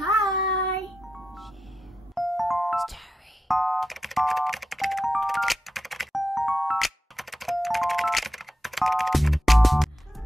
Hi!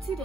Today,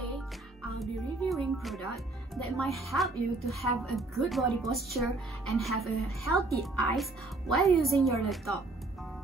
I'll be reviewing product that might help you to have a good body posture and have a healthy eyes while using your laptop.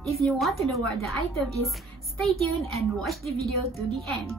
If you want to know what the item is, stay tuned and watch the video to the end.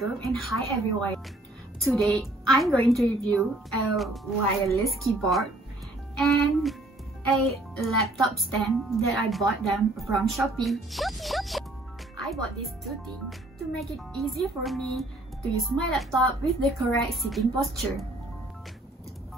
And hi everyone. Today I'm going to review a wireless keyboard and a laptop stand that I bought them from Shopee. I bought these two things to make it easy for me to use my laptop with the correct sitting posture.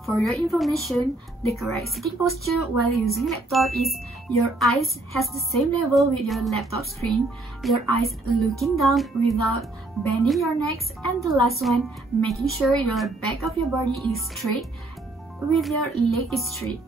For your information, the correct sitting posture while using laptop is your eyes has the same level with your laptop screen, your eyes looking down without bending your necks, and the last one, making sure your back of your body is straight with your leg is straight.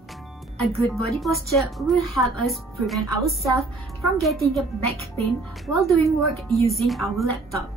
A good body posture will help us prevent ourselves from getting a back pain while doing work using our laptop.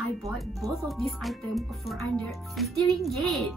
I bought both of these items for under 50 ringgit.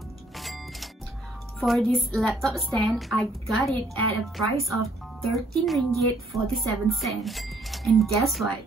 For this laptop stand, I got it at a price of 13 ringgit 47 cents. And guess what?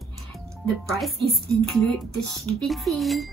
The price is include the shipping fee.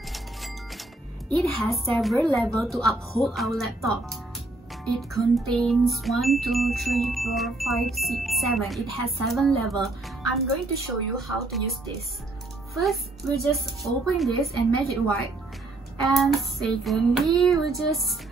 It has several levels to uphold our laptop. It contains 1, 2, 3, 4, 5, 6, 7. It has 7 levels. I'm going to show you how to use this. First, we just open this and make it white. And secondly, we just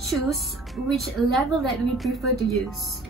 choose which level that we prefer to use.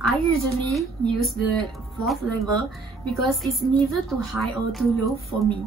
I usually use the fourth level because it's neither too high or too low for me.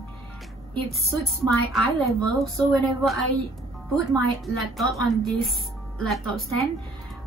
It suits my eye level so whenever I put my laptop on this laptop stand,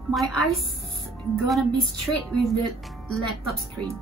my eyes gonna be straight with the laptop screen.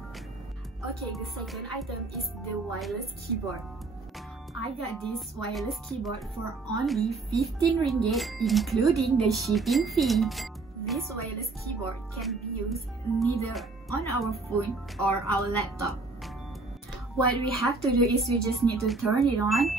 Okay, the second item is the wireless keyboard. I got this wireless keyboard for only 15 ringgit including the shipping fee. This wireless keyboard can be used neither on our phone or our laptop. What we have to do is we just need to turn it on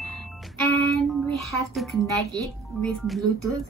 and we have to connect it with Bluetooth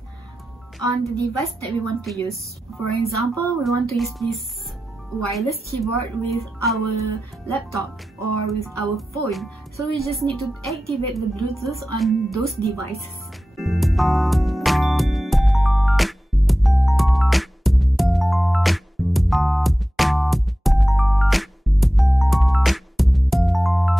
on the device that we want to use. For example, we want to use this wireless keyboard with our laptop or with our phone. So we just need to activate the Bluetooth on those devices.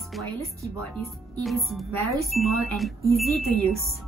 This wireless keyboard is it is very small and easy to use.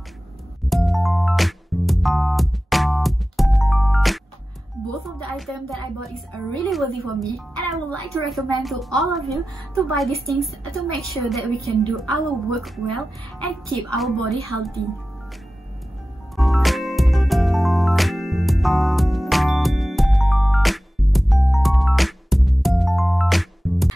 Both of the items that I bought is really worthy for me and I would like to recommend to all of you to buy these things to make sure that we can do our work well and keep our body healthy.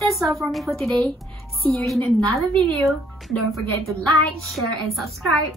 That's all from me for today. See you in another video. Don't forget to like, share, and subscribe.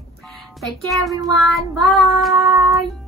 Take care everyone. Bye!